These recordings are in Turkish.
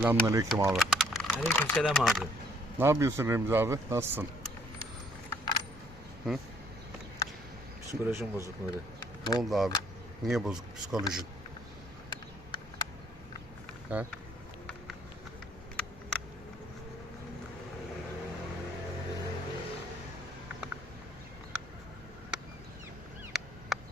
Selamünaleyküm abi. Aleykümselam abi. Ne yapıyorsun Remzi abi? Nasılsın? Psikolojim bozuk böyle. Ne oldu abi? Niye bozuk psikolojin? He?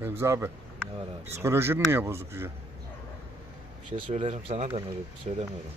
Remzi abi, Ne var abi? psikolojin niye bozuk ya? Şey söylerim sana da Nuri. Söylemiyorum.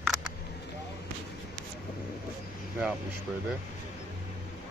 Ne yapmış böyle?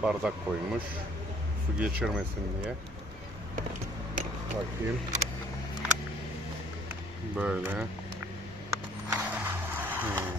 Bardak koymuş. Su geçirmesin diye. Bakayım. Böyle. Hmm.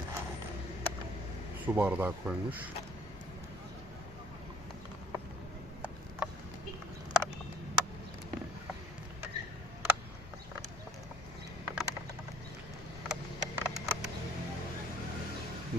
Su bardağı koymuş.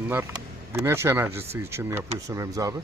Bunlar güneş enerjisi için yapıyorsun Remzi abi.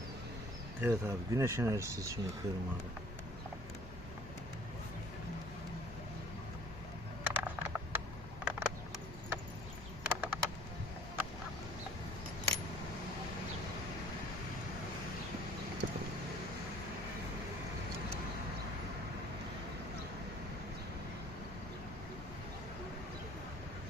Evet abi. Güneş enerjisi için yapıyorum abi.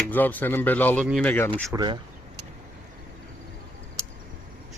Remzi abi senin belalın yine gelmiş buraya.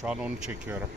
Şu an onu çekiyorum.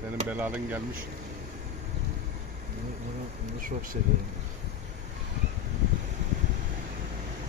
Senin belalın gelmiş. Bunu, bunu, bunu çok seviyorum.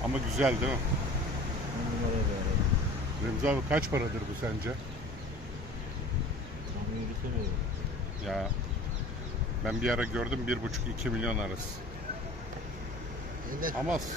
Ama güzel değil mi? Remzi abi kaç paradır bu sence? Tahmin yürütemiyorum. Ya ben bir ara gördüm bir buçuk iki milyon arası. Ama s-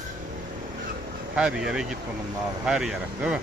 her yere git bununla abi. Her yere değil mi?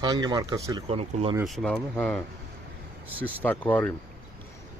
Hangi marka silikonu kullanıyorsun abi? Ha. Sist Aquarium.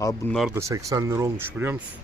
Abi bunlar da 80 lira olmuş biliyor musun?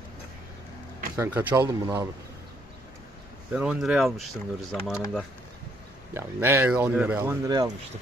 Sen kaç aldın bunu abi? Ben 10 liraya almıştım Nuri zamanında. Ya ne 10 Evet, liraya aldın? 10 liraya almıştım.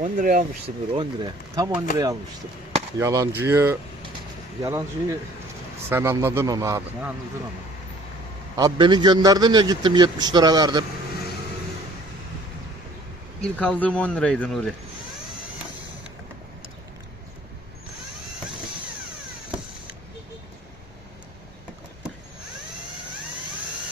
10 liraya almıştım Nuri 10 liraya. Tam 10 liraya almıştım. Yalancıyı Yalancıyı sen anladın onu abi. ne anladın ama. Abi beni gönderdin ya gittim 70 lira verdim. İlk aldığım 10 liraydı Nuri.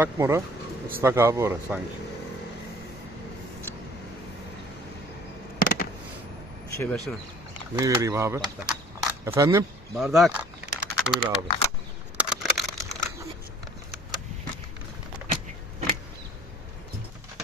Islak mı ora? Islak abi orası sanki. Bir şey versene. Ne vereyim abi? Bardak. Efendim? Bardak. Buyur abi.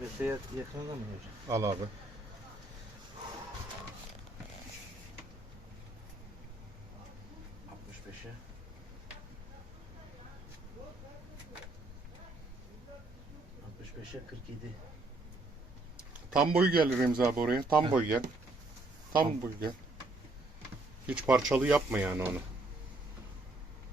Mesela yakında mı hocam? Al abi. 65'e 47. Tam boy gel Remzi abi oraya. Tam boy gel. Tam boy gel. Hiç parçalı yapma yani onu.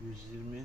120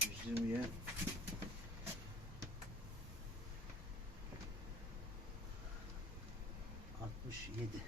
120'ye altmış yedi.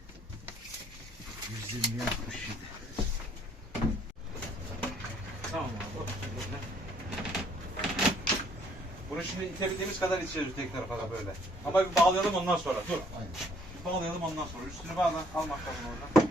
Yüz yirmiye altmış yedi. Şimdi itebildiğimiz kadar iteceğiz tek tarafa da böyle. Ama bir bağlayalım ondan sonra. Dur. Aynen. Bir bağlayalım ondan sonra. Üstünü bağla. Al matkabını oradan.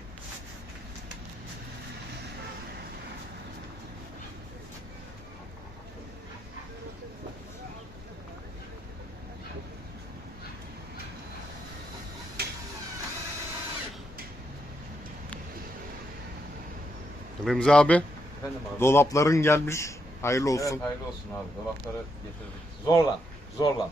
Remzi abi Efendim abi. dolapların gelmiş. Hayırlı olsun. Evet hayırlı olsun abi. Dolapları getirdik. Zorlan. Zorlan.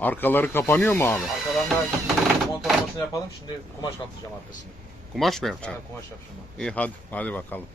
Arkaları kapanıyor mu abi? Arkadan da montalamasını yapalım. Şimdi kumaş kaplayacağım arkasını. Kumaş mı Ha, yapacaksın? kumaş yapacağım abi. İyi hadi hadi bakalım.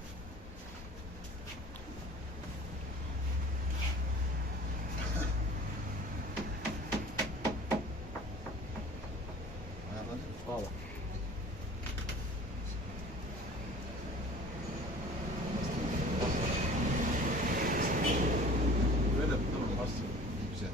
Ayarladın. Bağla. Böyle mi? Tamam. Bastır. Güzel.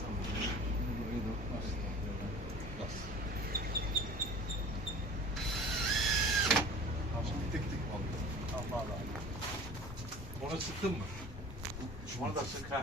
Tamam. Şimdi burayı da bas. Bas. Tamam, şimdi tek tek alıyor. Allah Allah. Onu sıktın mı? Onu da sık ha.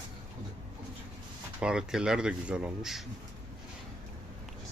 Parkeler de güzel olmuş.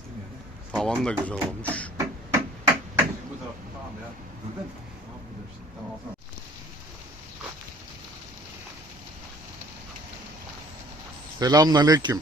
Yani. Tavan da güzel olmuş. Şimdi bu taraf. Tamam ya. Gördün mü? Tamam. Burada şey. Tamam. Tamam. Selamünaleyküm.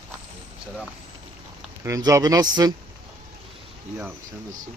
Selam. Remzi abi nasılsın? İyi abi sen nasılsın?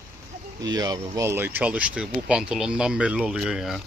İyi abi vallahi çalıştığı bu pantolondan belli oluyor ya.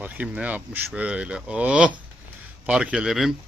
Bakayım ne yapmış böyle. Oh! Parkelerin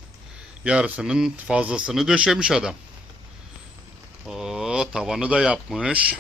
yarısının fazlasını döşemiş adam. Oh, tavanı da yapmış.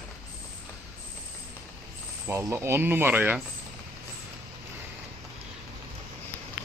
Vallahi on numara ya.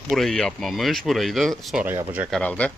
Burayı yapmamış. Burayı da sonra yapacak herhalde.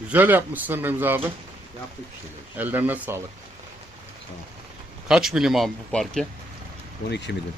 Güzel yapmışsın Remzi abi. Yaptık bir şeyler. Ellerine sağlık. Sağ ol. Kaç milim abi bu parke? 12 milim.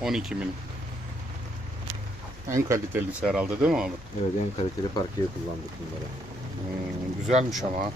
12 milim. En kalitelisi herhalde değil mi abi? Evet en kaliteli parkeyi kullandık bunlara. Hmm, güzelmiş ama.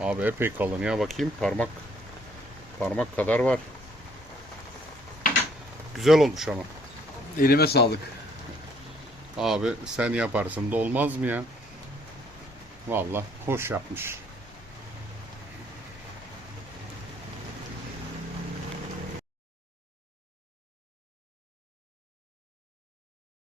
Abi epey kalın ya bakayım parmak parmak kadar var. Güzel olmuş ama. Elime sağlık. Abi sen yaparsın da olmaz mı ya? Vallahi hoş yapmış.